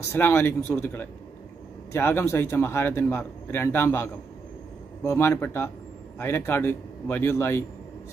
അസ്സാം വലൈക്കും സുഹൃത്തുക്കളെ. ത്യാഗം സഹിച്ച മഹാരഥന്മാർ രണ്ടാം ഭാഗം. ബഹുമാനപ്പെട്ട അയലക്കാട് വലിയുള്ളായി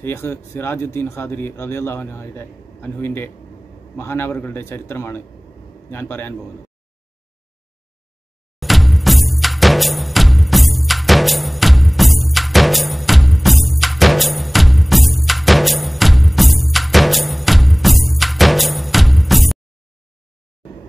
ഷെയ്ഖ് സിറാജുദ്ദീൻ ഖാദിരി റലിയുള്ളാഹുയുടെ അനുഹുവിന്റെ മഹാനവറുകളുടെ ചരിത്രമാണ് ഞാൻ പറയാൻ പോകുന്നത്.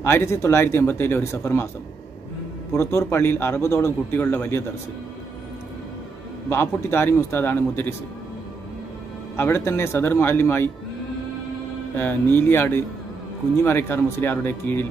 ആയിരത്തി തൊള്ളായിരത്തി എൺപത്തേഴിലെ ഒരു സഫർ മാസം പുറത്തൂർ പള്ളിയിൽ അറുപതോളം കുട്ടികളുടെ വലിയ ദർസ്. ബാപ്പുട്ടി താരിമി ഉസ്താദാണ് മുദ്രിസ്. അവിടെ തന്നെ സദർ മാലിമായി നീലിയാട് കുഞ്ഞിമറയ്ക്കാർ മുസ്ലിയാരുടെ കീഴിൽ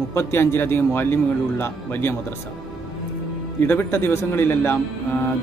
മുപ്പത്തി അഞ്ചിലധികം മാലിമുകളുള്ള വലിയ മദ്രസ. ഇടവിട്ട ദിവസങ്ങളിലെല്ലാം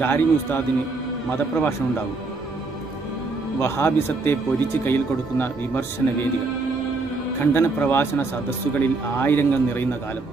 ദാരിമി ഉസ്താദിന് മതപ്രഭാഷണം ഉണ്ടാകും വഹാബിസത്തെ പൊരിച്ച് കയ്യിൽ കൊടുക്കുന്ന വിമർശന വേദികൾ ഖണ്ഡന പ്രവാസന സദസ്സുകളിൽ ആയിരങ്ങൾ നിറയുന്ന കാലം.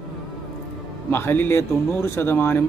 മഹലിലെ തൊണ്ണൂറ് ശതമാനം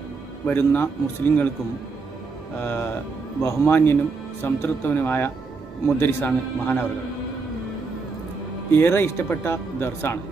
വരുന്ന മുസ്ലിങ്ങൾക്കും ബഹുമാന്യനും സംതൃപ്തനുമായ മുദ്രിസാണ് മഹാനവറുകൾ. ഏറെ ഇഷ്ടപ്പെട്ട ദർസാണ്.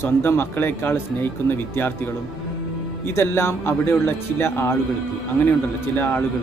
സ്വന്തം മക്കളെക്കാൾ സ്നേഹിക്കുന്ന വിദ്യാർത്ഥികളും ഇതെല്ലാം അവിടെയുള്ള ചില ആളുകൾക്ക് അങ്ങനെയുണ്ടല്ലോ ചില ആളുകൾ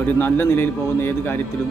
ഒരു നല്ല നിലയിൽ പോകുന്ന ഏത് കാര്യത്തിലും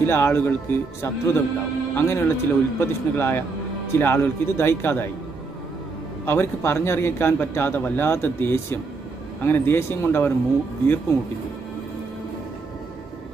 ചില ആളുകൾക്ക് ശത്രുത ഉണ്ടാവും അങ്ങനെയുള്ള ചില ഉൽപ്പതിഷ്ണുകളായ ചില ആളുകൾക്ക് ഇത് ദഹിക്കാതായി. അവർക്ക് പറഞ്ഞറിയിക്കാൻ പറ്റാത്ത വല്ലാത്ത ദേഷ്യം. അങ്ങനെ ദേഷ്യം കൊണ്ട് അവർ മൂ വീർപ്പ് മുട്ടിപ്പോയി.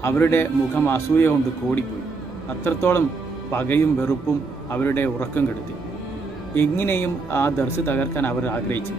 അവരുടെ മുഖം അസൂയ കൊണ്ട് കോടിപ്പോയി. അത്രത്തോളം പകയും വെറുപ്പും അവരുടെ ഉറക്കം കെടുത്തി. എങ്ങനെയും ആ ദർസ് തകർക്കാൻ അവർ ആഗ്രഹിച്ചു.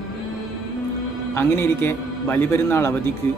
അങ്ങനെ ഇരിക്കെ ബലിപെരുന്നാൾ അവധിക്ക്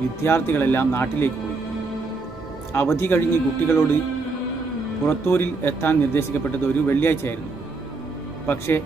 വിദ്യാർത്ഥികളെല്ലാം നാട്ടിലേക്ക് പോയി. അവധി കഴിഞ്ഞ് കുട്ടികളോട് പുറത്തൂരിൽ എത്താൻ നിർദ്ദേശിക്കപ്പെട്ടത് ഒരു വെള്ളിയാഴ്ചയായിരുന്നു. പക്ഷേ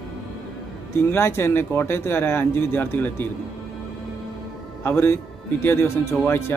തിങ്കളാഴ്ച തന്നെ കോട്ടയത്തുകാരായ അഞ്ച് വിദ്യാർത്ഥികൾ എത്തിയിരുന്നു. അവർ പിറ്റേ ദിവസം ചൊവ്വാഴ്ച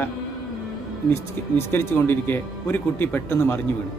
നിസ്ക- നിസ്കരിച്ചു കൊണ്ടിരിക്കെ ഒരു കുട്ടി പെട്ടെന്ന് മറിഞ്ഞു വീണു.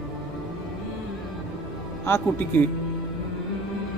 ആ കുട്ടിക്ക്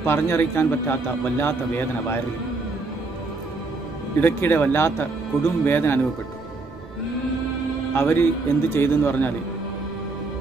പറഞ്ഞറിയിക്കാൻ പറ്റാത്ത വല്ലാത്ത വേദന വയറിൽ. ഇടയ്ക്കിടെ വല്ലാത്ത കൊടും വേദന അനുഭവപ്പെട്ടു. അവർ എന്ത് ചെയ്തെന്ന് പറഞ്ഞാൽ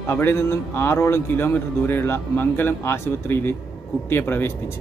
അവിടെ നിന്നും ആറോളം കിലോമീറ്റർ ദൂരെയുള്ള മംഗലം ആശുപത്രിയിൽ കുട്ടിയെ പ്രവേശിപ്പിച്ച്.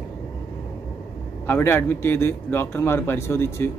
അവിടെ അഡ്മിറ്റ് ചെയ്ത് ഡോക്ടർമാർ പരിശോധിച്ച്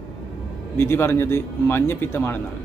വിധി പറഞ്ഞത് മഞ്ഞപ്പിത്തമാണെന്നാണ്.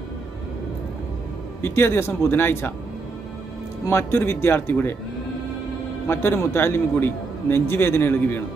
പിറ്റേ ദിവസം ബുധനാഴ്ച മറ്റൊരു വിദ്യാർത്ഥി കൂടെ മറ്റൊരു മുത്താലിം കൂടി നെഞ്ചുവേദന ഇളകി വീണു.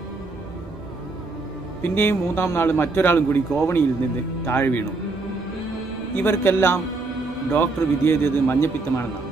പിന്നെയും മൂന്നാം നാൾ മറ്റൊരാളും കൂടി കോവണിയിൽ നിന്ന് താഴെ വീണു. ഇവർക്കെല്ലാം ഡോക്ടർ വിധി എഴുതിയത് മഞ്ഞപ്പിത്തമാണെന്നാണ്.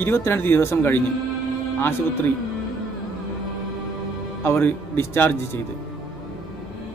ഇരുപത്തിരണ്ട് ദിവസം കഴിഞ്ഞ് ആശുപത്രി അവർ ഡിസ്ചാർജ് ചെയ്ത്.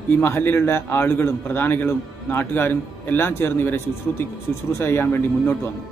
ഈ മഹലിലുള്ള ആളുകളും പ്രധാനികളും നാട്ടുകാരും എല്ലാം ചേർന്ന് ഇവരെ ശുശ്രൂത്തി ശുശ്രൂഷ ചെയ്യാൻ വേണ്ടി മുന്നോട്ട് വന്നു.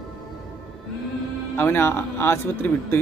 അവൻ ആശുപത്രി വിട്ട്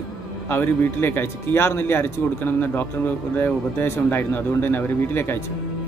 അവർ വീട്ടിലേക്ക് അയച്ചു. കിയാർ നെല്ലി അരച്ചു കൊടുക്കണമെന്ന ഡോക്ടറുടെ ഉപദേശം ഉണ്ടായിരുന്നു. അതുകൊണ്ട് തന്നെ അവർ വീട്ടിലേക്ക് അയച്ചു.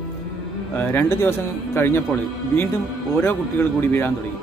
രണ്ട് ദിവസം കഴിഞ്ഞപ്പോൾ വീണ്ടും ഓരോ കുട്ടികൾ കൂടി വീഴാൻ തുടങ്ങി.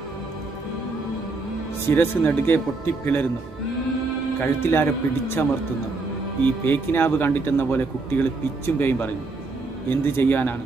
ശിരസ് നെടുകെ പൊട്ടിപ്പിളരുന്നു കഴുത്തിലാരെ പിടിച്ചമർത്തുന്നു. ഈ പേക്കിനാവ് കണ്ടിട്ടെന്ന പോലെ കുട്ടികൾ പിച്ചും പേയും പറഞ്ഞു എന്തു ചെയ്യാനാണ്?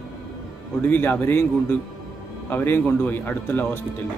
ഒടുവിൽ അവരെയും കൊണ്ട് അവരെയും കൊണ്ടുപോയി അടുത്തുള്ള ഹോസ്പിറ്റലിൽ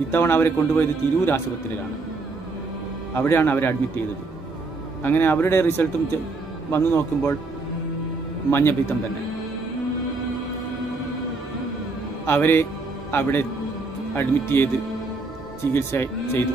ഇത്തവണ അവരെ കൊണ്ടുപോയത് തിരൂർ ആശുപത്രിയിലാണ്. അവിടെയാണ് അവരെ അഡ്മിറ്റ് ചെയ്തത്. അങ്ങനെ അവരുടെ റിസൾട്ടും വന്നു നോക്കുമ്പോൾ മഞ്ഞപ്പിത്തം തന്നെ. അവരെ അവിടെ അഡ്മിറ്റ് ചെയ്ത് ചികിത്സ ചെയ്തു.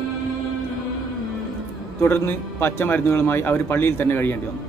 തുടർന്ന് പച്ചമരുന്നുകളുമായി അവർ പള്ളിയിൽ തന്നെ കഴിയേണ്ടി വന്നു.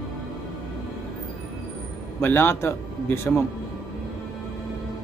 വല്ലാത്ത വിഷമം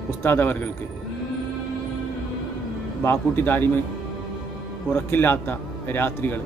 ഉസ്താദ് അവർക്ക് ബാപ്പൂട്ടി ദാരിമ് ഉറക്കില്ലാത്ത രാത്രികൾ.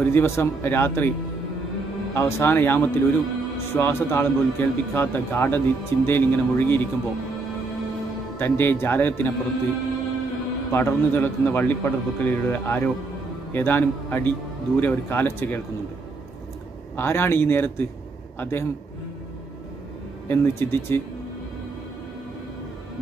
ഒരു ദിവസം രാത്രി അവസാന യാമത്തിൽ ഒരു ശ്വാസതാളം പോലും കേൾപ്പിക്കാത്ത ഗാഠ ചിന്തയിൽ ഇങ്ങനെ മുഴുകിയിരിക്കുമ്പോൾ തന്റെ ജാലകത്തിനപ്പുറത്ത് പടർന്നു തിളക്കുന്ന വള്ളിപ്പടർപ്പുക്കളിലൂടെ ആരോ ഏതാനും അടി ദൂരെ ഒരു കാലച്ച കേൾക്കുന്നുണ്ട്. ആരാണ് ഈ നേരത്ത് അദ്ദേഹം എന്ന് ചിന്തിച്ച്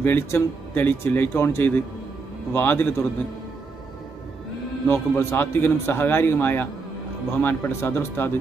വെളിച്ചം തെളിച്ച് ലൈറ്റ് ഓൺ ചെയ്ത് വാതിൽ തുറന്ന് നോക്കുമ്പോൾ സാത്വികനും സഹകാരികമായ ബഹുമാനപ്പെട്ട സദർ ഉസ്താദ്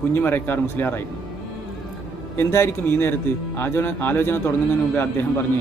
കുഞ്ഞുമരക്കാർ മുസ്ലിയാറായിരുന്നു. എന്തായിരിക്കും ഈ നേരത്ത് ആലോചന ആലോചന തുടങ്ങുന്നതിന് മുമ്പേ അദ്ദേഹം പറഞ്ഞ്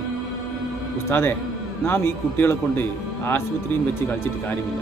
ഉസ്താദെ നാം ഈ കുട്ടികളെ കൊണ്ട് ആശുപത്രിയും വെച്ച് കളിച്ചിട്ട് കാര്യമില്ല.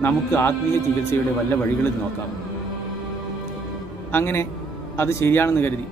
നമുക്ക് ആത്മീയ ചികിത്സയുടെ വല്ല വഴികളും നോക്കാം. അങ്ങനെ അത് ശരിയാണെന്ന് കരുതി.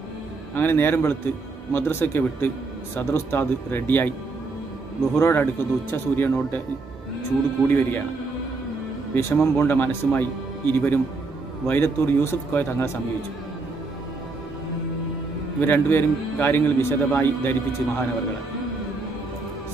അങ്ങനെ നേരം വെളുത്ത് മദ്രസയ്ക്ക് വിട്ട് സദർ ഉസ്താദ് റെഡിയായി ബഹുറോടടുക്കുന്ന ഉച്ച സൂര്യനോട്ട് ചൂട് കൂടി വരികയാണ്. വിഷമം പോണ്ട മനസ്സുമായി ഇരുവരും വൈരത്തൂർ യൂസഫ് കോയ തങ്ങളെ സമീപിച്ചു. ഇവർ രണ്ടുപേരും കാര്യങ്ങൾ വിശദമായി ധരിപ്പിച്ച് മഹാനവറുകളെ.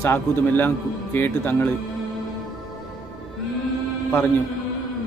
സാക്കൂത്തുമെല്ലാം കു- കേട്ട് തങ്ങൾ പറഞ്ഞു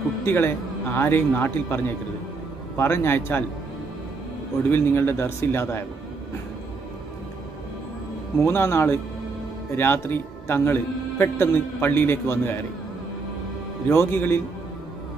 കുട്ടികളെ ആരെയും നാട്ടിൽ പറഞ്ഞേക്കരുത് പറഞ്ഞയച്ചാൽ ഒടുവിൽ നിങ്ങളുടെ ദർശില്ലാതാകും മൂന്നാം നാൾ രാത്രി തങ്ങൾ പെട്ടെന്ന് പള്ളിയിലേക്ക് വന്നു കയറി. രോഗികളിൽ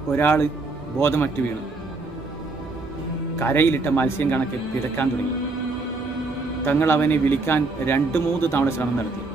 ഒരാൾ ബോധമറ്റ് വീണു. കരയിലിട്ട മത്സ്യം കണക്കെ കിടക്കാൻ തുടങ്ങി. തങ്ങൾ അവനെ വിളിക്കാൻ രണ്ട് മൂന്ന് തവണ ശ്രമം നടത്തി.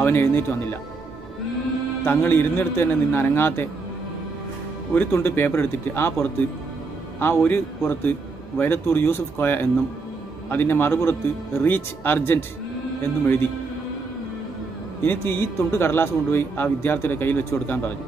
അവൻ എഴുന്നേറ്റ് വന്നില്ല. തങ്ങൾ ഇരുന്നിടത്ത് തന്നെ നിന്ന് അനങ്ങാത്തെ ഒരു തുണ്ട് പേപ്പർ എടുത്തിട്ട് ആ പുറത്ത് ആ ഒരു പുറത്ത് വൈരത്തൂർ യൂസഫ് കോയ എന്നും അതിന്റെ മറുപുറത്ത് റീച്ച് അർജന്റ് എന്നും എഴുതി. എനിക്ക് ഈ തുണ്ട് കടലാസ് കൊണ്ടുപോയി ആ വിദ്യാർത്ഥിയുടെ കയ്യിൽ വെച്ചു കൊടുക്കാൻ പറഞ്ഞു.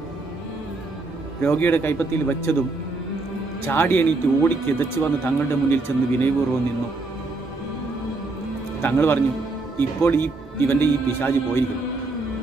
രോഗിയുടെ കൈപ്പത്തിയിൽ വെച്ചതും ചാടി എണീറ്റ് ഓടി വന്ന് തങ്ങളുടെ മുന്നിൽ ചെന്ന് വിനയപൂർവം നിന്നു. തങ്ങൾ പറഞ്ഞു ഇപ്പോൾ ഈ ഇവന്റെ ഈ പിശാജ് പോയിരിക്കുന്നു.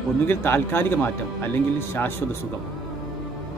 ഒന്നുകിൽ താൽക്കാലിക മാറ്റം അല്ലെങ്കിൽ ശാശ്വത സുഖം.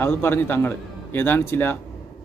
അത് പറഞ്ഞ് തങ്ങൾ ഏതാണ് ചില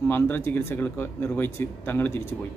മന്ത്രചികിത്സകളൊക്കെ നിർവഹിച്ച് തങ്ങൾ തിരിച്ചുപോയി.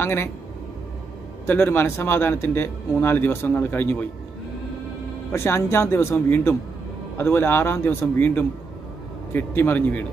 അങ്ങനെ നല്ലൊരു മനസമാധാനത്തിന്റെ മൂന്നാൽ ദിവസങ്ങൾ കഴിഞ്ഞുപോയി. പക്ഷെ അഞ്ചാം ദിവസം വീണ്ടും അതുപോലെ ആറാം ദിവസം വീണ്ടും കെട്ടിമറിഞ്ഞു വീണു.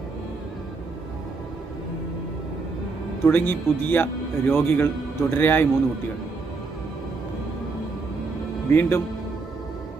തുടങ്ങി പുതിയ രോഗികൾ തുടരെയായി മൂന്ന് കുട്ടികൾ. വീണ്ടും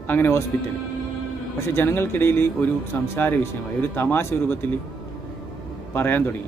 അങ്ങനെ ഹോസ്പിറ്റൽ പക്ഷെ ജനങ്ങൾക്കിടയിൽ ഒരു സംസാര വിഷയമായി ഒരു തമാശ രൂപത്തിൽ പറയാൻ തുടങ്ങി.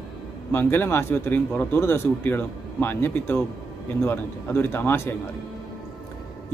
മംഗലം ആശുപത്രിയും പുറത്തൂർ ദിവസ കുട്ടികളും മഞ്ഞപ്പിത്തവും എന്ന് പറഞ്ഞിട്ട് അതൊരു തമാശയായി മാറി.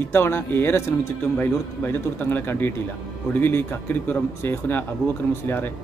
ഇത്തവണ ഏറെ ശ്രമിച്ചിട്ടും വൈലൂർ വൈലത്തൂർ തങ്ങളെ കണ്ടിട്ടില്ല. ഒടുവിൽ ഈ കക്കിടിപ്പുറം ഷേഖുന അബൂബക്കർ മുസ്ലിയാറെ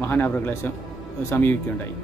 മഹാനവറുകളെ ശ- സമീപിക്കുകയുണ്ടായി.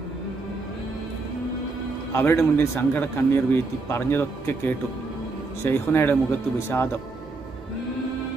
അവരുടെ മുന്നിൽ സങ്കട കണ്ണീർ വീഴ്ത്തി പറഞ്ഞതൊക്കെ കേട്ടു. ഷെയ്ഖുനയുടെ മുഖത്ത് വിഷാദം.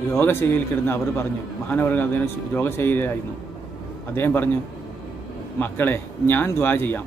രോഗശൈലിയിൽ കിടന്ന് അവർ പറഞ്ഞു മഹാനവർക്ക് അദ്ദേഹം രോഗശൈലിയിലായിരുന്നു അദ്ദേഹം പറഞ്ഞു മക്കളെ ഞാൻ ദ്വാ ചെയ്യാം.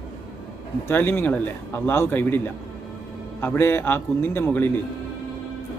മുത്താലിമിങ്ങളല്ലേ അള്ളാഹു കൈവിടില്ല. അവിടെ ആ കുന്നിന്റെ മുകളിൽ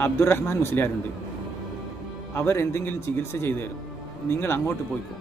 അബ്ദുറഹ്മാൻ മുസ്ലിയാരുണ്ട്. അവർ എന്തെങ്കിലും ചികിത്സ ചെയ്തു തരും നിങ്ങൾ അങ്ങോട്ട് പോയിക്കോ.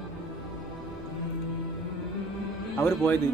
അവർ പോയത്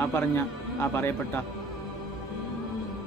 ആ പറഞ്ഞ ആ പറയപ്പെട്ട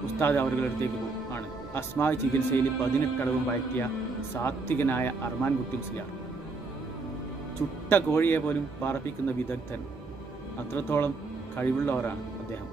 ഉസ്താദ് അവരുടെ അടുത്തേക്ക് പോകും ആണ് അസ്മാ ചികിത്സയിൽ പതിനെട്ടളവും വഴറ്റിയ സാത്വികനായ അർമാൻ കുട്ടി ചുട്ട കോഴിയെ പോലും പാർപ്പിക്കുന്ന വിദഗ്ധൻ അത്രത്തോളം കഴിവുള്ളവരാണ് അദ്ദേഹം.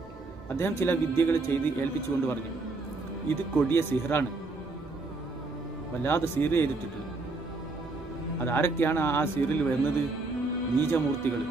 അദ്ദേഹം ചില വിദ്യകൾ ചെയ്ത് ഏൽപ്പിച്ചുകൊണ്ട് പറഞ്ഞു ഇത് കൊടിയ സിഹറാണ്. വല്ലാതെ സീർ ചെയ്തിട്ടിട്ട് അതാരൊക്കെയാണ് ആ സീറിൽ വരുന്നത്? നീചമൂർത്തികൾ.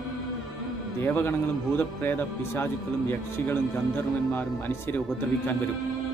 ദേവഗണങ്ങളും ഭൂതപ്രേത പിശാചുക്കളും യക്ഷികളും ഗന്ധർവന്മാരും മനുഷ്യരെ ഉപദ്രവിക്കാൻ വരും.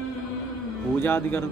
പൂജാതികർ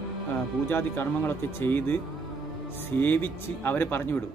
പൂജാതി കർമ്മങ്ങളൊക്കെ ചെയ്ത് സേവിച്ച് അവരെ പറഞ്ഞു വിടും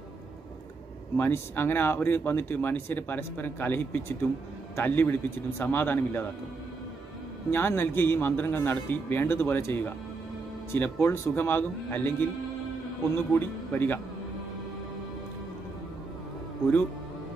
മനുഷ്യ അങ്ങനെ അവർ വന്നിട്ട് മനുഷ്യരെ പരസ്പരം കലഹിപ്പിച്ചിട്ടും തല്ലി പിടിപ്പിച്ചിട്ടും സമാധാനമില്ലാതാക്കും ഞാൻ നൽകിയ ഈ മന്ത്രങ്ങൾ നടത്തി വേണ്ടതുപോലെ ചെയ്യുക. ചിലപ്പോൾ സുഖമാകും അല്ലെങ്കിൽ ഒന്നുകൂടി വരിക. ഒരു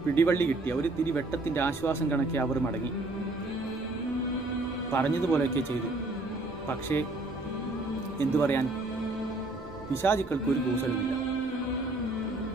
പിടിവള്ളി കിട്ടിയ ഒരു തിരി വെട്ടത്തിന്റെ ആശ്വാസം കണക്കെ അവർ മടങ്ങി. പറഞ്ഞതുപോലെയൊക്കെ ചെയ്തു. പക്ഷേ എന്തു പറയാൻ? പിശാചുക്കൾക്ക് ഒരു കൂസലുമില്ല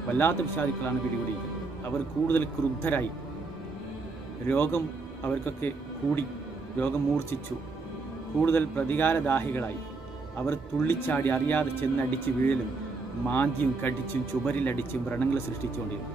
വല്ലാത്ത പിശാചുക്കളാണ് പിടികൂടിയിരിക്കുന്നത്. അവർ കൂടുതൽ ക്രുദ്ധരായി. രോഗം അവർക്കൊക്കെ കൂടി. രോഗം മൂർച്ഛിച്ചു. കൂടുതൽ പ്രതികാരദാഹികളായി. അവർ തുള്ളിച്ചാടി അറിയാതെ ചെന്നടിച്ച് വീഴലും മാന്തിയും കടിച്ചും ചുമരിലടിച്ചും വ്രണങ്ങൾ സൃഷ്ടിച്ചുകൊണ്ടിരുന്നു.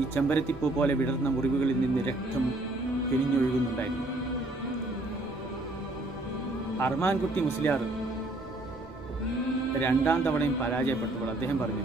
ഈ ചെമ്പരത്തിപ്പൂ പോലെ വിടർന്ന മുറിവുകളിൽ നിന്ന് രക്തം പിരിഞ്ഞൊഴുകുന്നുണ്ടായിരുന്നു. അർമാൻകുട്ടി മുസ്ലിയാർ രണ്ടാം തവണയും പരാജയപ്പെട്ടപ്പോൾ അദ്ദേഹം പറഞ്ഞു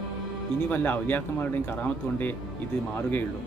ഇനി വല്ല ഔലിയാക്കന്മാരുടെയും കറാമത്ത് കൊണ്ടേ ഇത് മാറുകയുള്ളൂ.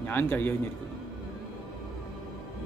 ഞാൻ കഴിയഞ്ഞിരിക്കുന്നു.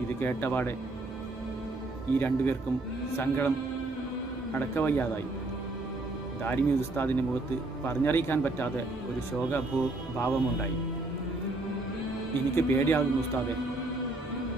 ഇത് കേട്ടപാടെ ഈ രണ്ടുപേർക്കും സങ്കടം അടക്കവയ്യാതായി. ദാരിമി ഉസ്താദിന്റെ മുഖത്ത് പറഞ്ഞറിയിക്കാൻ പറ്റാതെ ഒരു ശോകഭൂ ഭാവമുണ്ടായി. എനിക്ക് പേടിയാകുന്നു ഉസ്താദെ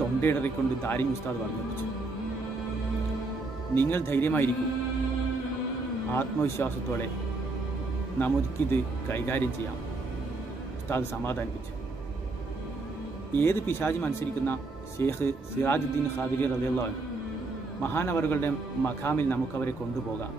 തൊണ്ടയിടറിക്കൊണ്ട് ദാരിമി ഉസ്താദ് വർദ്ധിപ്പിച്ചു നിങ്ങൾ ധൈര്യമായിരിക്കും. ആത്മവിശ്വാസത്തോടെ നമുക്കിത് കൈകാര്യം ചെയ്യാം. ഉസ്താദ് സമാധാനിപ്പിച്ചു. ഏത് പിശാചും മത്സരിക്കുന്ന ഷെയ്ഖ് സിറാജുദ്ദീൻ ഖാദിരി റലിയുള്ള മഹാനവറുകളുടെ മഖാമിൽ നമുക്കവരെ കൊണ്ടുപോകാം.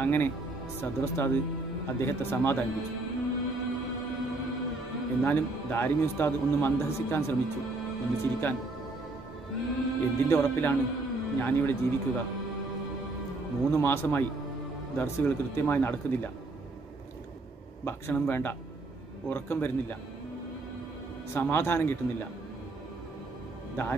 അങ്ങനെ സദ്രസ്താദ് അദ്ദേഹത്തെ സമാധാനിപ്പിച്ചു. എന്നാലും ദാരിമി ഉസ്താദ് ഒന്ന് മന്ദഹസിക്കാൻ ശ്രമിച്ചു. ഒന്ന് ചിരിക്കാൻ. എന്തിന്റെ ഉറപ്പിലാണ് ഞാനിവിടെ ജീവിക്കുക. മൂന്ന് മാസമായി ദർസുകൾ കൃത്യമായി നടക്കുന്നില്ല. ഭക്ഷണം വേണ്ട. ഉറക്കം വരുന്നില്ല. സമാധാനം കിട്ടുന്നില്ല.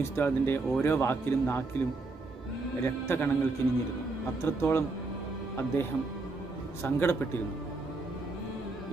ഉസ്താദിന്റെ ഓരോ വാക്കിലും നാക്കിലും രക്തകണങ്ങൾ കിനിഞ്ഞിരുന്നു. അത്രത്തോളം അദ്ദേഹം സങ്കടപ്പെട്ടിരുന്നു.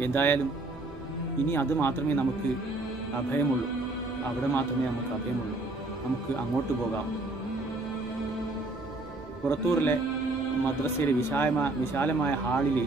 എന്തായാലും ഇനി അത് മാത്രമേ നമുക്ക് അഭയമുള്ളൂ. അവിടെ മാത്രമേ നമുക്ക് അഭയമുള്ളൂ. നമുക്ക് അങ്ങോട്ട് പോകാം. പുറത്തൂരിലെ മദ്രസയിലെ വിശാലമായ വിശാലമായ ഹാളിൽ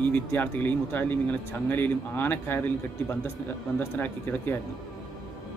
ഈ വിദ്യാർത്ഥികൾ ഈ മുത്താലിമിങ്ങളെ ചങ്ങലയിലും ആനക്കയറിലും കെട്ടി ബന്ധസ്ഥ ബന്ധസ്ഥരാക്കി കിടക്കുകയായിരുന്നു.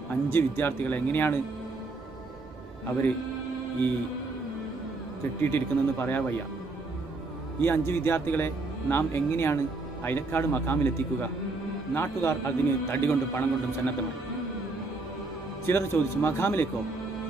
അഞ്ച് വിദ്യാർത്ഥികൾ എങ്ങനെയാണ് അവർ ഈ കെട്ടിയിട്ടിരിക്കുന്നതെന്ന് പറയാൻ വയ്യ. ഈ അഞ്ച് വിദ്യാർത്ഥികളെ നാം എങ്ങനെയാണ് അയലക്കാട് മക്കാമിലെത്തിക്കുക നാട്ടുകാർ അതിന് തടികൊണ്ടും പണം കൊണ്ടും സന്നദ്ധമായി. ചിലർ ചോദിച്ചു മഖാമിലേക്കോ?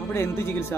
അവിടെ എന്ത് ചികിത്സ?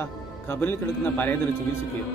ഖബറിൽ കിടക്കുന്ന പരേതരെ ചികിത്സിക്കുകയോ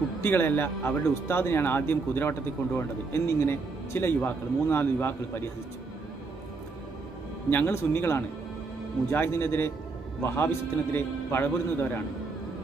കുട്ടികളെല്ല അവരുടെ ഉസ്താദിനെയാണ് ആദ്യം കുതിരവട്ടത്തിൽ കൊണ്ടുപോകേണ്ടത് എന്നിങ്ങനെ ചില യുവാക്കൾ മൂന്നാൽ യുവാക്കൾ പരിഹസിച്ചു. ഞങ്ങൾ സുന്നികളാണ്. മുജാഹിദിനെതിരെ വഹാബിസത്തിനെതിരെ പഴപൊരുന്നവരാണ്.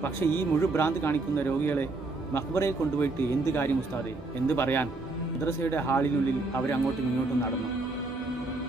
പക്ഷേ ഈ മുഴുഭ്രാന്ത് കാണിക്കുന്ന രോഗികളെ മക്ബറയിൽ കൊണ്ടുപോയിട്ട് എന്ത് കാര്യം ഉസ്താദെ? എന്ത് പറയാൻ? മദ്രസയുടെ ഹാളിനുള്ളിൽ അവരങ്ങോട്ടും ഇങ്ങോട്ടും നടന്നു.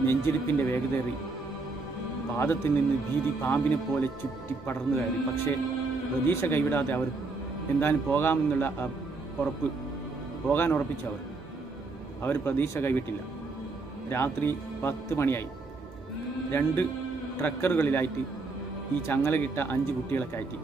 നെഞ്ചിരിപ്പിന്റെ വേഗതേറി പാദത്തിൽ നിന്ന് ഭീതി പാമ്പിനെ പോലെ ചുറ്റി പടർന്നു കയറി. പക്ഷേ പ്രതീക്ഷ കൈവിടാതെ അവർ എന്തായാലും പോകാമെന്നുള്ള ഉറപ്പ് പോകാൻ ഉറപ്പിച്ചവർ അവർ. അവർ പ്രതീക്ഷ കൈവിട്ടില്ല. രാത്രി പത്ത് മണിയായി. രണ്ട് ട്രക്കറുകളിലായിട്ട് ഈ ചങ്ങല കിട്ട അഞ്ച് കുട്ടികളെ കയറ്റി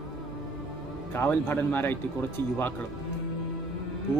കാവൽ ഭടന്മാരായിട്ട് കുറച്ച് യുവാക്കളും.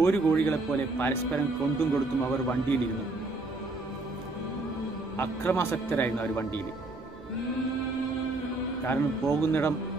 ഒരു കോഴികളെപ്പോലെ പരസ്പരം കൊണ്ടും കൊടുത്തും അവർ വണ്ടിയിലിരുന്നു. അക്രമാസക്തരായിരുന്നു അവർ വണ്ടിയിൽ. കാരണം പോകുന്നിടം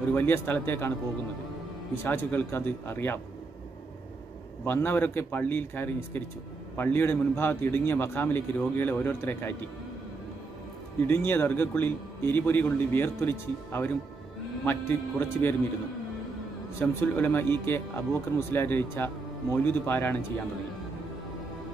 ഒരു വലിയ സ്ഥലത്തേക്കാണ് പോകുന്നത്. പിശാചുകൾക്ക് അത് അറിയാം. വന്നവരൊക്കെ പള്ളിയിൽ കയറി നിസ്കരിച്ചു. പള്ളിയുടെ മുൻഭാഗത്ത് ഇടുങ്ങിയ മഖാമിലേക്ക് രോഗികളെ ഓരോരുത്തരെ കയറ്റി. ഇടുങ്ങിയ ദർഗക്കുള്ളിൽ എരിപൊരി കൊണ്ട് വിയർത്തൊലിച്ച് അവരും മറ്റ് കുറച്ചു പേരും ഇരുന്നു. ഷംസുൽ ഉലമ ഇ കെ അബൂബക്കർ മുസ്ലാർ രചിച്ച മൗലൂദ് പാരായണം ചെയ്യാൻ തുടങ്ങി.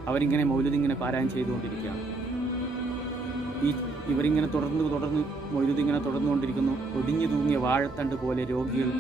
അവരിങ്ങനെ മൗലൂദ് ഇങ്ങനെ പാരായണം ചെയ്തുകൊണ്ടിരിക്കുകയാണ്. ഈ ഇവരിങ്ങനെ തുടർന്ന് തുടർന്ന് വൈദ്യുതി ഇങ്ങനെ തുടർന്നുകൊണ്ടിരിക്കുന്നു. ഒടിഞ്ഞു തൂങ്ങിയ വാഴത്തണ്ട് പോലെ രോഗികൾ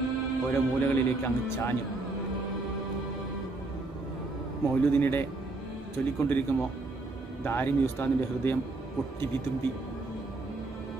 ഓരോ മൂലകളിലേക്ക് അങ്ങ് ചാഞ്ഞു. മൗലൂദിനിടെ ചൊല്ലിക്കൊണ്ടിരിക്കുമ്പോൾ ദാരിമി ഉസ്താദിന്റെ ഹൃദയം പൊട്ടി വിതുമ്പി.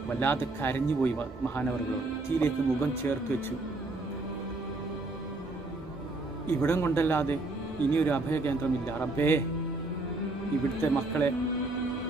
വല്ലാതെ കരഞ്ഞുപോയി മഹാനവറുകളോട്. തീയിലേക്ക് മുഖം ചേർത്ത് വെച്ചു. ഇവിടം കൊണ്ടല്ലാതെ ഇനിയൊരു അഭയകേന്ദ്രമില്ല. റബ്ബേ ഇവിടുത്തെ മക്കളെ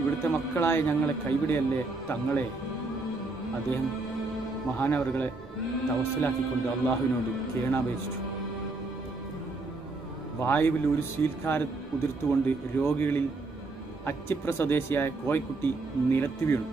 ഇവിടുത്തെ മക്കളായ ഞങ്ങളെ കൈവിടെയല്ലേ തങ്ങളെ? അദ്ദേഹം മഹാനവറുകളെ തവസലാക്കിക്കൊണ്ട് അള്ളാഹുവിനോട് കേണാപേക്ഷിച്ചു. വായുവിൽ ഒരു ശീൽക്കാര ഉതിർത്തുകൊണ്ട് രോഗികളിൽ അച്ചിപ്ര സ്വദേശിയായ കോയക്കുട്ടി നിലത്തു വീണു.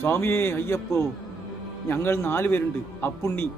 സ്വാമിയെ അയ്യപ്പോ ഞങ്ങൾ നാലുപേരുണ്ട് അപ്പുണ്ണി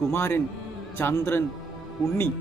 കുമാരൻ ചന്ദ്രൻ ഉണ്ണി.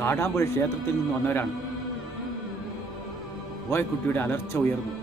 കാടാമ്പുഴ ക്ഷേത്രത്തിൽ നിന്ന് വന്നവരാണ്. കോയക്കുട്ടിയുടെ അലർച്ച ഉയർന്നു.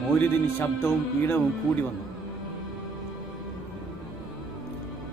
മൗലിദിന് ശബ്ദവും പീഡവും കൂടി വന്നു.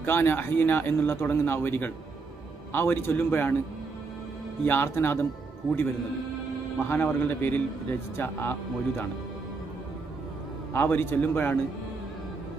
കാന അഹീന എന്നുള്ള തുടങ്ങുന്ന ആ വരികൾ ആ വരി ചൊല്ലുമ്പോഴാണ് ഈ ആർത്തനാദം കൂടി വരുന്നത്. മഹാനവറുകളുടെ പേരിൽ രചിച്ച ആ മൊഴുതാണ് ആ വരി ചൊല്ലുമ്പോഴാണ്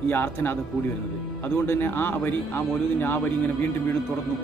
ഈ ആർത്തനാദം കൂടി വരുന്നത്. അതുകൊണ്ട് തന്നെ ആ വരി ആ മൊഴുതിന്റെ ആ വരി ഇങ്ങനെ വീണ്ടും വീണ്ടും തുറന്നു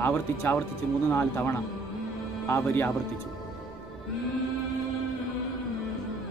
ആവർത്തിച്ച് ആവർത്തിച്ച് മൂന്ന് നാല് തവണ ആ വരി ആവർത്തിച്ചു.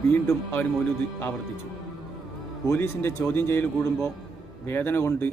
വീണ്ടും അവൻ മൗലൂദ് ആവർത്തിച്ചു. പോലീസിന്റെ ചോദ്യം ചെയ്യൽ കൂടുമ്പോൾ വേദന കൊണ്ട്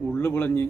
ഉള്ളു പുളഞ്ഞ്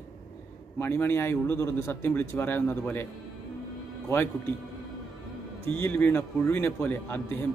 മണിമണിയായി ഉള്ളു തുറന്ന് സത്യം വിളിച്ചു പറയാവുന്നതുപോലെ കോയക്കുട്ടി തീയിൽ വീണ പുഴുവിനെ പോലെ അദ്ദേഹം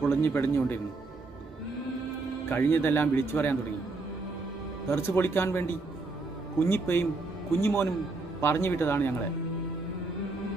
പുളഞ്ഞു പെടഞ്ഞുകൊണ്ടിരുന്നു. കഴിഞ്ഞതെല്ലാം വിളിച്ചു പറയാൻ തുടങ്ങി. തെറിച്ചു പൊളിക്കാൻ വേണ്ടി കുഞ്ഞിപ്പയും കുഞ്ഞിമോനും പറഞ്ഞു വിട്ടതാണ് ഞങ്ങളെ.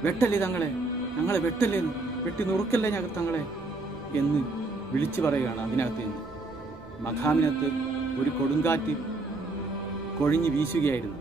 വെട്ടല്ലേ തങ്ങളെ? ഞങ്ങളെ വെട്ടല്ലേ വെട്ടി നുറുക്കല്ലേ ഞങ്ങൾ തങ്ങളെ? എന്ന് വിളിച്ചു പറയുകയാണ് അതിനകത്ത് നിന്ന്. മഖാമിനകത്ത് ഒരു കൊടുങ്കാറ്റ് കൊഴിഞ്ഞു വീശുകയായിരുന്നു.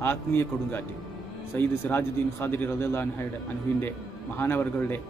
ആത്മീയ കൊടുങ്കാറ്റ്. സയ്യിദ് സിറാജുദ്ദീൻ ഖാദിരി റദുല്ലാൻഹയുടെ അനുഹുവിന്റെ മഹാനവറുകളുടെ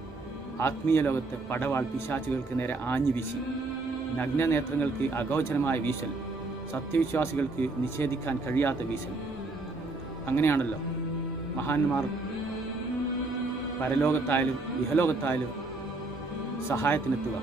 ആത്മീയ ലോകത്തെ പടവാൾ പിശാചുകൾക്ക് നേരെ ആഞ്ഞു വീശി. നഗ്നനേത്രങ്ങൾക്ക് അഗോചരമായ വീശൽ. സത്യവിശ്വാസികൾക്ക് നിഷേധിക്കാൻ കഴിയാത്ത വീശൽ. അങ്ങനെയാണല്ലോ. മഹാന്മാർ പരലോകത്തായാലും ഇഹലോകത്തായാലും സഹായത്തിനെത്തുക.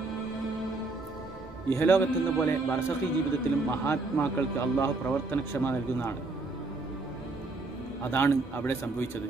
ഇഹലോകത്തെന്ന പോലെ ബർസഖി ജീവിതത്തിലും മഹാത്മാക്കൾക്ക് അള്ളാഹു പ്രവർത്തനക്ഷമ നൽകുന്നതാണ്. അതാണ് അവിടെ സംഭവിച്ചത്.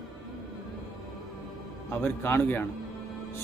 അവർ കാണുകയാണ്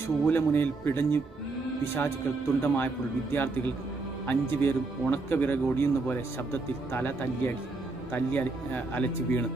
ശൂലമുനയിൽ പിടഞ്ഞു പിശാചുക്കൾ തുണ്ടമായപ്പോൾ വിദ്യാർത്ഥികൾ അഞ്ചു പേരും ഉണക്ക വിറക് ഒടിയുന്ന പോലെ ശബ്ദത്തിൽ തല തല്ലിയടി തല്ലി അല- അലച്ച് വീണ്.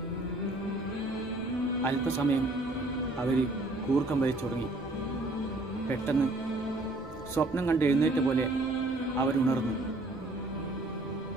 അല്പസമയം അവർ കൂർക്കം വലിച്ചു തുടങ്ങി പെട്ടെന്ന് സ്വപ്നം കണ്ട് എഴുന്നേറ്റ പോലെ അവരുണർന്നു.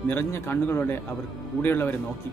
നിറഞ്ഞ കണ്ണുകളോടെ അവർ കൂടെയുള്ളവരെ നോക്കി.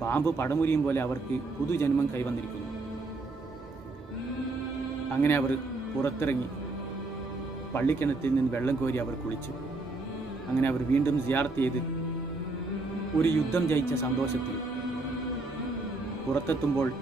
പാമ്പ് പടമുരിയും പോലെ അവർക്ക് പുതുജന്മം കൈവന്നിരിക്കുന്നു. അങ്ങനെ അവർ പുറത്തിറങ്ങി. പള്ളിക്കിണറ്റിൽ നിന്ന് വെള്ളം കോരി അവർ കുളിച്ചു. അങ്ങനെ അവർ വീണ്ടും സിയാർത്ത് ചെയ്ത് ഒരു യുദ്ധം ജയിച്ച സന്തോഷത്തിൽ പുറത്തെത്തുമ്പോൾ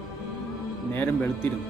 നേരം വെളുത്തിരുന്നു.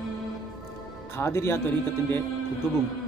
ഖാദിരിയ ത്വരീക്കത്തിന്റെ കുത്തുബും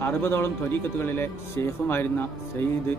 അറുപതോളം ത്വരീക്കത്തുകളിലെ ഷെയ്ഖുമായിരുന്ന സയ്യിദ്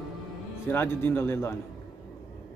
സിറാജുദ്ദീൻ റലിയുള്ളാണ്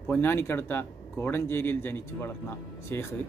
പൊന്നാനിക്കടുത്ത കോടഞ്ചേരിയിൽ ജനിച്ചു വളർന്ന ഷെയ്ഖ്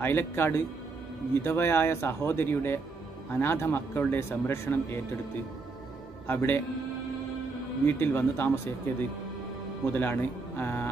അയലക്കാട് വിധവയായ സഹോദരിയുടെ അനാഥ മക്കളുടെ സംരക്ഷണം ഏറ്റെടുത്ത് അവിടെ വീട്ടിൽ വന്ന് താമസിക്കിയത് മുതലാണ്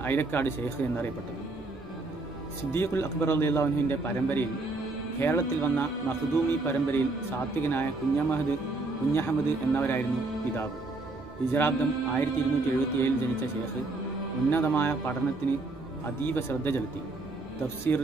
അയലക്കാട് ഷെയ്ഖ് എന്നറിയപ്പെട്ടത്. സിദ്ദീഖുൽ അക്ബർ അള്ളാഹുവിന്റെ പരമ്പരയിൽ കേരളത്തിൽ വന്ന മഹദൂമി പരമ്പരയിൽ സാത്വികനായ കുഞ്ഞഹമ്മദ് കുഞ്ഞഹമ്മദ് എന്നവരായിരുന്നു പിതാവ്. ഹിജറാബ്ദം ആയിരത്തി ഇരുന്നൂറ്റി എഴുപത്തി ഏഴിൽ ജനിച്ച ഷേഖ് ഉന്നതമായ പഠനത്തിന് അതീവ ശ്രദ്ധ ചെലുത്തി. തഫ്സീർ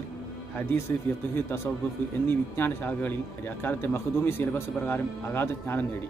ഹദീസ് ഫിഖ് തസവുഫ് എന്നീ വിജ്ഞാന ശാഖകളിൽ അക്കാലത്തെ മഹദൂമി സിലബസ് പ്രകാരം അഗാധ ജ്ഞാനം നേടി.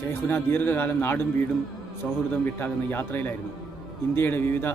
ഷെയ്ഖുന ദീർഘകാലം നാടും വീടും സൗഹൃദം വിട്ടാകുന്ന യാത്രയിലായിരുന്നു. ഇന്ത്യയുടെ വിവിധ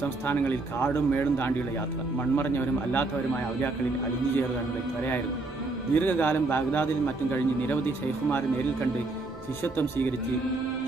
സംസ്ഥാനങ്ങളിൽ കാടും മേടും താണ്ടിയുള്ള യാത്ര. മൺമറഞ്ഞവരും അല്ലാത്തവരുമായ ഔലിയാക്കളിൽ അലിഞ്ഞു ചേർക്കാനുള്ള ത്വരയായിരുന്നു. ദീർഘകാലം ബാഗ്ദാദിലും മറ്റും കഴിഞ്ഞ് നിരവധി ഷെയ്ഖുമാരെ നേരിൽ കണ്ട് ശിഷ്യത്വം സ്വീകരിച്ച്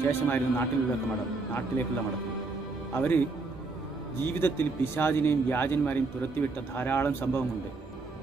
ശേഷമായിരുന്നു നാട്ടിലുള്ള മടം നാട്ടിലേക്കുള്ള മടക്കം. അവർ ജീവിതത്തിൽ പിശാചിനെയും വ്യാജന്മാരെയും തുരത്തിവിട്ട ധാരാളം സംഭവമുണ്ട്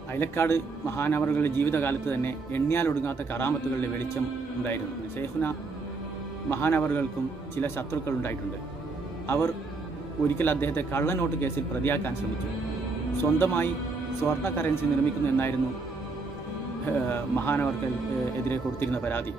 അയലക്കാട് മഹാനവറുകളുടെ ജീവിതകാലത്ത് തന്നെ എണ്ണിയാലൊടുങ്ങാത്ത കറാമത്തുകളുടെ വെളിച്ചം ഉണ്ടായിരുന്നു. ഷെയ്ഖുന മഹാനവറുകൾക്കും ചില ശത്രുക്കൾ ഉണ്ടായിട്ടുണ്ട്. അവർ ഒരിക്കൽ അദ്ദേഹത്തെ കള്ളനോട്ട് കേസിൽ പ്രതിയാക്കാൻ ശ്രമിച്ചു. സ്വന്തമായി സ്വർണ കറൻസി നിർമ്മിക്കുന്നു എന്നായിരുന്നു മഹാനവർക്ക് എതിരെ കൊടുത്തിരുന്ന പരാതി.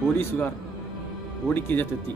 പോലീസുകാർ ഓടിക്കിഴത്തെത്തി.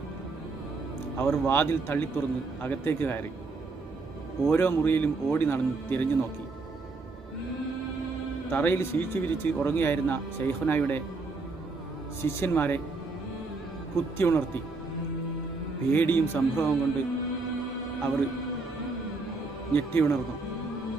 അവർ വാതിൽ തള്ളിത്തുറന്ന് അകത്തേക്ക് കയറി. ഓരോ മുറിയിലും ഓടി നടന്ന് തിരഞ്ഞു നോക്കി. തറയിൽ ശീച്ചു വിരിച്ച് ഉറങ്ങിയായിരുന്ന ഷെയ്ഹനായുടെ ശിഷ്യന്മാരെ കുത്തിയുണർത്തി. പേടിയും സംഭവം കൊണ്ട് അവർ ഞെട്ടിയുണർന്നു.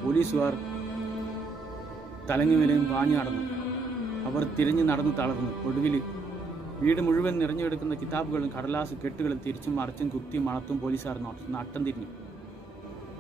പോലീസുകാർ തലങ്ങുവിലയും പാഞ്ഞു നടന്നു. അവർ തിരിഞ്ഞു നടന്നു തളർന്നു. ഒടുവിൽ വീട് മുഴുവൻ നിറഞ്ഞെടുക്കുന്ന കിതാബുകളും കടലാസ് കെട്ടുകളും തിരിച്ചും മറിച്ചും കുത്തിയും മണത്തും പോലീസുകാർ നട്ടം തിരിഞ്ഞു.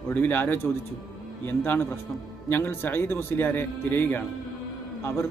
ഒടുവിൽ ആരോ ചോദിച്ചു എന്താണ് പ്രശ്നം? ഞങ്ങൾ സയ്യിദ് മുസ്ലിയാരെ തിരയുകയാണ്. അവർ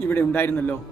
ഇവിടെ ഉണ്ടായിരുന്നല്ലോ.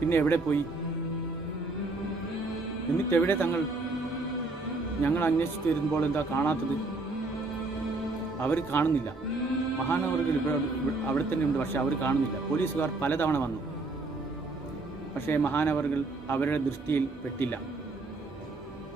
പിന്നെ എവിടെ പോയി? എന്നിട്ട് എവിടെ തങ്ങൾ? ഞങ്ങൾ അന്വേഷിച്ചു വരുമ്പോൾ എന്താ കാണാത്തത്? അവർ കാണുന്നില്ല. മഹാനവറുകൾ ഇവിടെ അവിടെ തന്നെ ഉണ്ട് പക്ഷെ അവർ കാണുന്നില്ല. പോലീസുകാർ പലതവണ വന്നു. പക്ഷേ മഹാനവറുകൾ അവരുടെ ദൃഷ്ടിയിൽ പെട്ടില്ല.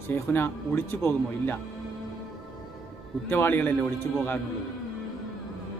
ഷേഖുന ഒളിച്ചു പോകുമോ? ഇല്ല. കുറ്റവാളികളല്ലേ ഒളിച്ചു പോകാനുള്ളത്?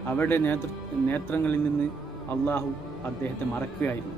അവരുടെ നേതൃ നേത്രങ്ങളിൽ നിന്ന് അള്ളാഹു അദ്ദേഹത്തെ മറക്കുകയായിരുന്നു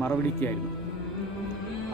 മറവിടിക്കുകയായിരുന്നു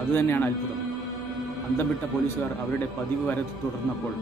അതുതന്നെയാണ് അത്ഭുതം. അന്തം വിട്ട പോലീസുകാർ അവരുടെ പതിവ് വരത്ത് തുടർന്നപ്പോൾ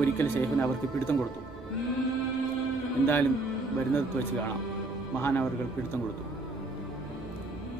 ഒരിക്കൽ ഷെയ്ഖിന് അവർക്ക് പിടുത്തം കൊടുത്തു. എന്തായാലും വരുന്നത് വെച്ച് കാണാം. മഹാനവറുകൾ പിടുത്തം കൊടുത്തു.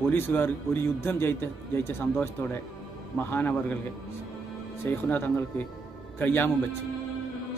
പോലീസുകാർ ഒരു യുദ്ധം ജയിച്ച ജയിച്ച സന്തോഷത്തോടെ മഹാനവറുകൾക്ക് ഷെയ്ഖുന തങ്ങൾക്ക് കയ്യാമം വെച്ച്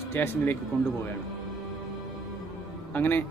സ്റ്റേഷനിലേക്ക് കൊണ്ടുപോവുകയാണ്. അങ്ങനെ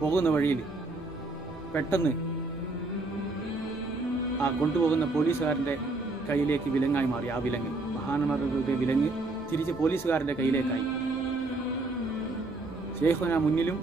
പോകുന്ന വഴിയിൽ പെട്ടെന്ന് ആ കൊണ്ടുപോകുന്ന പോലീസുകാരന്റെ കയ്യിലേക്ക് വിലങ്ങായി മാറി. ആ വിലങ്ങ് മഹാനവറുകളുടെ വിലങ്ങ് തിരിച്ച് പോലീസുകാരന്റെ കയ്യിലേക്കായി. ഷെയ്ഖുന മുന്നിലും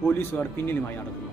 പോലീസുകാർ പിന്നിലുമായി നടക്കുന്നു.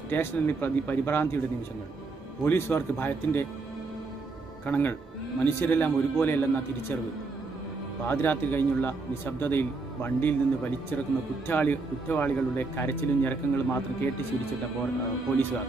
സ്റ്റേഷനിൽ പ്രതി പരിഭ്രാന്തിയുടെ നിമിഷങ്ങൾ പോലീസുകാർക്ക് ഭയത്തിന്റെ കണങ്ങൾ മനുഷ്യരെല്ലാം ഒരുപോലെയല്ലെന്ന തിരിച്ചറിവ് പാതിരാത്രി കഴിഞ്ഞുള്ള നിശബ്ദതയിൽ വണ്ടിയിൽ നിന്ന് വലിച്ചിറക്കുന്ന കുറ്റവാളി കുറ്റവാളികളുടെ കരച്ചിലും ഞരക്കങ്ങളും മാത്രം കേട്ട് ശീലിച്ചിട്ട പോലീസുകാർ.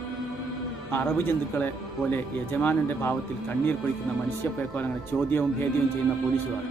അറബ് ജന്തുക്കളെ പോലെ യജമാനന്റെ ഭാവത്തിൽ കണ്ണീർ പൊഴിക്കുന്ന മനുഷ്യപ്പേക്കോലങ്ങളെ ചോദ്യവും ഭേദ്യവും ചെയ്യുന്ന പോലീസുകാർ.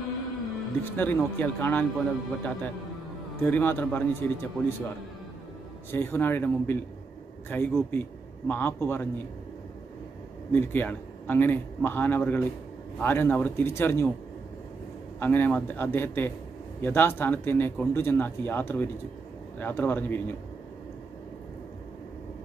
ഡിക്ഷണറി നോക്കിയാൽ കാണാൻ പോലും പറ്റാത്ത തെറി മാത്രം പറഞ്ഞ് ശീലിച്ച പോലീസുകാർ ഷെയ്ഖുനായുടെ മുമ്പിൽ കൈകൂപ്പി മാപ്പ് പറഞ്ഞ് നിൽക്കുകയാണ്. അങ്ങനെ മഹാനവറുകൾ ആരെന്ന് അവർ തിരിച്ചറിഞ്ഞു. അങ്ങനെ അദ്ദേഹത്തെ യഥാസ്ഥാനത്ത് തന്നെ കൊണ്ടുചെന്നാക്കി യാത്ര പിരിച്ചു യാത്ര പറഞ്ഞു പിരിഞ്ഞു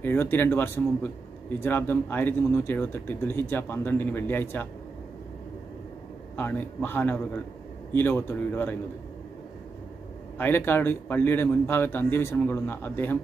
എഴുപത്തിരണ്ട് വർഷം മുമ്പ് ഹിജ്രാബ്ദം ആയിരത്തി മുന്നൂറ്റി എഴുപത്തെട്ട് ദുൽഹിജ പന്ത്രണ്ടിന് വെള്ളിയാഴ്ച ആണ് മഹാനവറുകൾ ഈ ലോകത്തോട് വിട പറയുന്നത്. അയലക്കാട് പള്ളിയുടെ മുൻഭാഗത്ത് അന്ത്യവിശ്രമം കൊള്ളുന്ന അദ്ദേഹം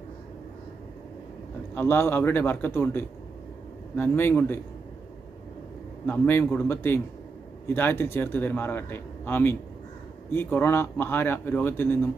അള്ളാഹു അവരുടെ വർക്കത്തുകൊണ്ട് നന്മയും കൊണ്ട് നമ്മയും കുടുംബത്തെയും ഹിതായത്തിൽ ചേർത്ത് തരുമാറാകട്ടെ. ആമീൻ. ഈ കൊറോണ മഹാര രോഗത്തിൽ നിന്നും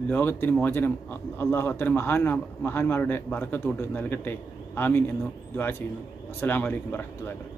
ലോകത്തിന് മോചനം അള്ളാഹു അത്തരം മഹാൻ മഹാന്മാരുടെ ബർക്കത്തോട് നൽകട്ടെ. ആമീൻ എന്ന് ദ്വാ ചെയ്യുന്നു. അസ്സാം വലൈക്കും വബറകാതുഹു